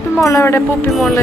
അവിടെ പൂപ്പി മോൾ.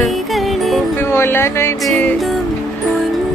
പൂപ്പി മോലാനോ ഇത്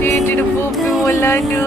ചേച്ചിയുടെ പൂപ്പി മോലാനോ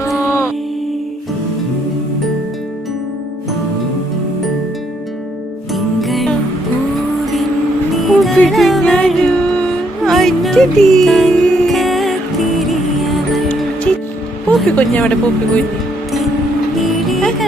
പൂപ്പി കുഞ്ഞവിടെ പൂപ്പി കുഞ്ഞ്.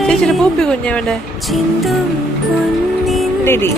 ചേച്ചിയുടെ പൂപ്പി കുഞ്ഞവിടെ ചിന്തും ലെഡി